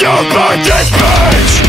You burn this page.